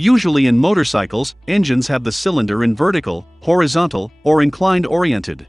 Usually in motorcycles, engines have the cylinder in vertical, horizontal, or inclined oriented.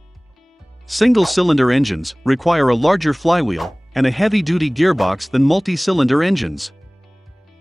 Single-cylinder engines require a larger flywheel and a heavy-duty gearbox than multi-cylinder engines.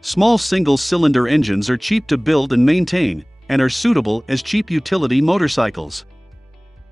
Small single-cylinder engines are cheap to build and maintain, and are suitable as cheap utility motorcycles.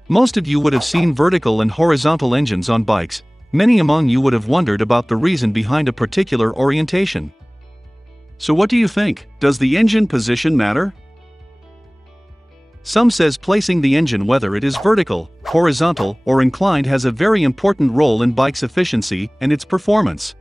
Most of you would have seen vertical and horizontal engines on bikes, many among you would have wondered about the reason behind a particular orientation. So what do you think, does the engine position matter? Some says placing the engine whether it is vertical, horizontal, or inclined has a very important role in bike's efficiency and its performance.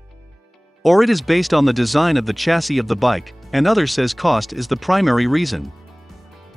Or it is based on the design of the chassis of the bike, and others says cost is the primary reason.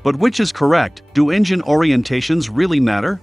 But which is correct, do engine orientations really matter?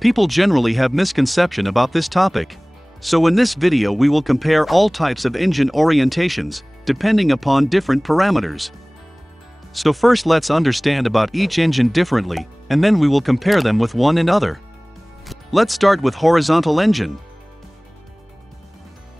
People generally have misconception about this topic. So in this video we will compare all types of engine orientations, depending upon different parameters. So first let's understand about each engine differently, and then we will compare them with one another. Let's start with horizontal engine.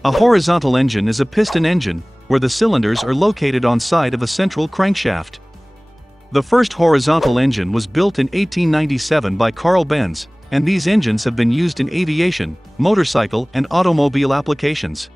A horizontal engine is a piston engine, where the cylinders are located on side of a central crankshaft. The first horizontal engine was built in 1897 by Karl Benz, and these engines have been used in aviation, motorcycle and automobile applications.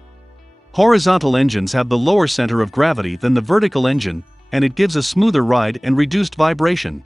Horizontal engines have the lower center of gravity than the vertical engine, and it gives a smoother ride and reduced vibration.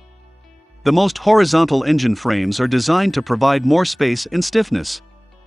The most horizontal engine frames are designed to provide more space and stiffness.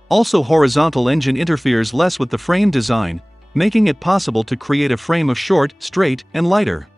Also horizontal engine interferes less with the frame design, making it possible to create a frame of short, straight, and lighter.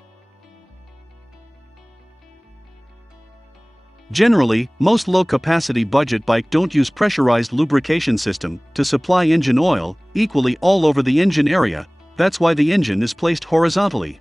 Generally, most low-capacity budget bike don't use pressurized lubrication system to supply engine oil equally all over the engine area, that's why the engine is placed horizontally.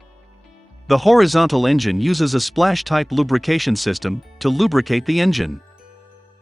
The horizontal engine uses a splash-type lubrication system to lubricate the engine.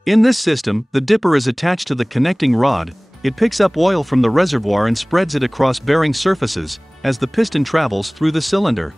In this system, the dipper is attached to the connecting rod, it picks up oil from the reservoir and spreads it across bearing surfaces as the piston travels through the cylinder.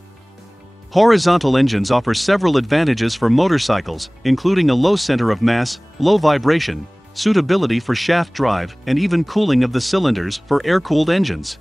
Horizontal engines offer several advantages for motorcycles, including a low center of mass, low vibration, suitability for shaft drive, and even cooling of the cylinders for air-cooled engines.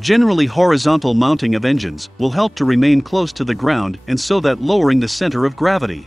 Generally horizontal mounting of engines will help to remain close to the ground and so that lowering the center of gravity.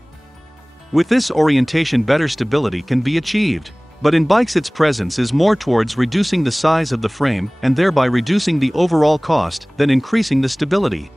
With this orientation better stability can be achieved, but in bikes its presence is more towards reducing the size of the frame and thereby reducing the overall cost than increasing the stability.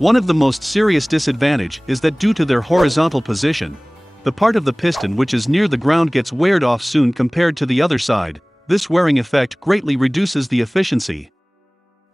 One of the most serious disadvantage is that due to their horizontal position, the part of the piston which is near the ground gets weared off soon compared to the other side, this wearing effect greatly reduces the efficiency.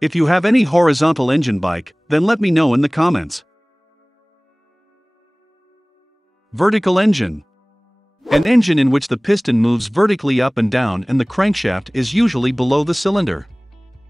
If you have any horizontal engine bike, then let me know in the comments. Vertical engine. An engine in which the piston moves vertically up and down and the crankshaft is usually below the cylinder.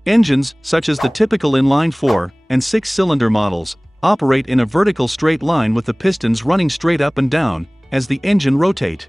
Engines, such as the typical inline 4 and 6-cylinder models, operate in a vertical straight line with the pistons running straight up and down as the engine rotate.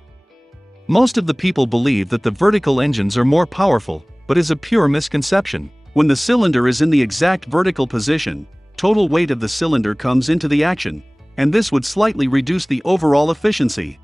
Most of the people believe that the vertical engines are more powerful, but is a pure misconception. When the cylinder is in the exact vertical position, total weight of the cylinder comes into the action, and this would slightly reduce the overall efficiency.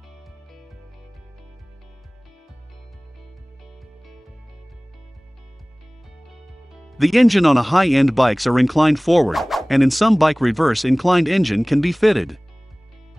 The engine on a high-end bikes are inclined forward, and in some bike reverse inclined engine can be fitted.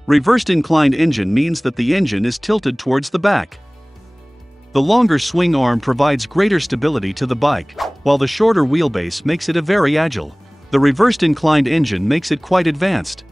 Reversed inclined engine means that the engine is tilted towards the back. The longer swing arm provides greater stability to the bike, while the shorter wheelbase makes it a very agile. The reversed inclined engine makes it quite advanced.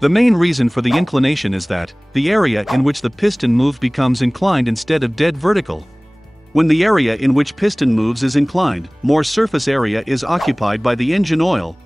The main reason for the inclination is that, the area in which the piston move becomes inclined instead of dead vertical. When the area in which piston moves is inclined, more surface area is occupied by the engine oil.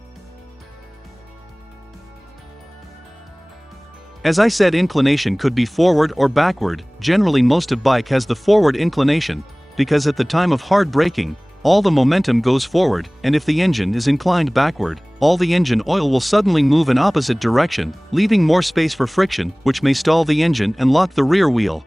As I said inclination could be forward or backward, generally most of bike has the forward inclination, because at the time of hard braking, all the momentum goes forward, and if the engine is inclined backward, all the engine oil will suddenly move in opposite direction, leaving more space for friction, which may stall the engine and lock the rear wheel.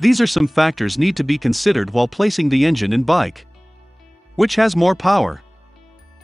These are some factors need to be considered while placing the engine in bike. Which has more power?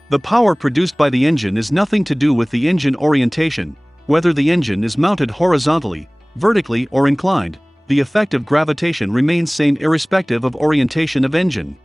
The power produced by the engine is nothing to do with the engine orientation, whether the engine is mounted horizontally, vertically or inclined, the effect of gravitation remains same irrespective of orientation of engine.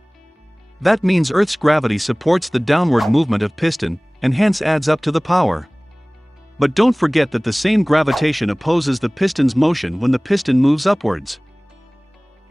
That means Earth's gravity supports the downward movement of piston, and hence adds up to the power. But don't forget that the same gravitation opposes the piston's motion when the piston moves upwards.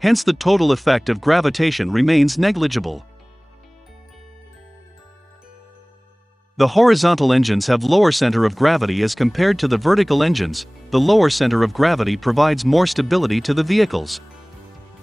Hence the total effect of gravitation remains negligible. The horizontal engines have lower center of gravity as compared to the vertical engines, the lower center of gravity provides more stability to the vehicles.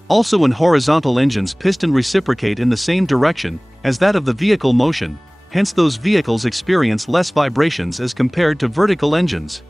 Also in horizontal engines piston reciprocate in the same direction as that of the vehicle motion, hence those vehicles experience less vibrations as compared to vertical engines.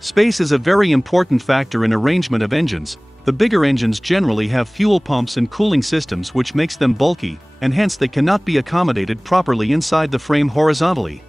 Space is a very important factor in arrangement of engines, the bigger engines generally have fuel pumps and cooling systems which makes them bulky, and hence they cannot be accommodated properly inside the frame horizontally.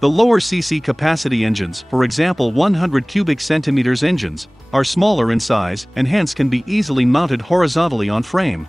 The lower cc capacity engines, for example 100 cubic centimeters engines, are smaller in size and hence can be easily mounted horizontally on frame.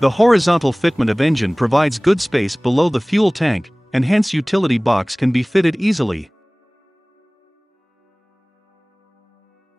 The horizontal fitment of engine provides good space below the fuel tank, and hence utility box can be fitted easily.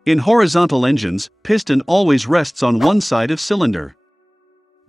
In horizontal engines, piston always rests on one side of cylinder.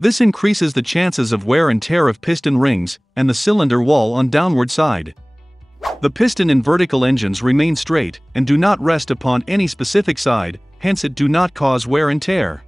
This increases the chances of wear and tear of piston rings and the cylinder wall on downward side. The piston in vertical engines remain straight and do not rest upon any specific side, hence it do not cause wear and tear.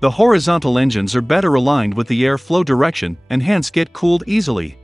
The horizontal engines are better aligned with the air flow direction and hence get cooled easily.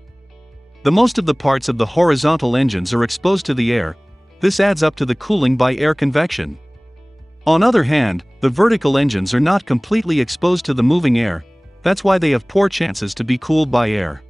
The most of the parts of the horizontal engines are exposed to the air this adds up to the cooling by air convection. On other hand, the vertical engines are not completely exposed to the moving air, that's why they have poor chances to be cooled by air.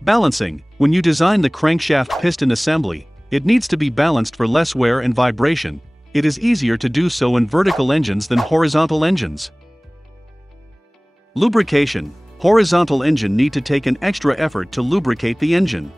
Balancing When you design the crankshaft piston assembly, it needs to be balanced for less wear and vibration. It is easier to do so in vertical engines than horizontal engines. Lubrication Horizontal engine need to take an extra effort to lubricate the engine.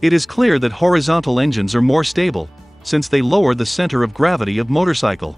It is clear that horizontal engines are more stable, since they lower the center of gravity of motorcycle.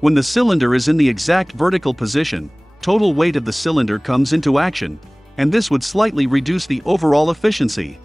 When the cylinder is in the exact vertical position, total weight of the cylinder comes into action, and this would slightly reduce the overall efficiency.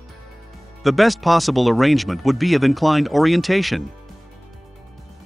The best possible arrangement would be of inclined orientation.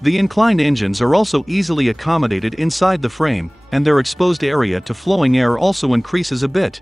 The inclined engines are also easily accommodated inside the frame, and their exposed area to flowing air also increases a bit.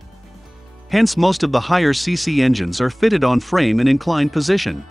Hence most of the higher CC engines are fitted on frame in inclined position.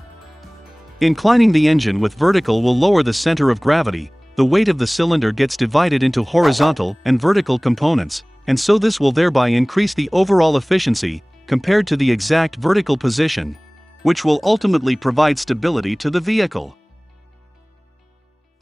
Inclining the engine with vertical will lower the center of gravity, the weight of the cylinder gets divided into horizontal and vertical components, and so this will thereby increase the overall efficiency, compared to the exact vertical position, which will ultimately provide stability to the vehicle.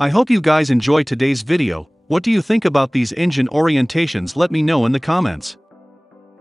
I hope you guys enjoy today's video, what do you think about these engine orientations let me know in the comments.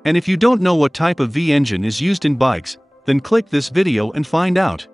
And if you don't know what type of V engine is used in bikes, then click this video and find out.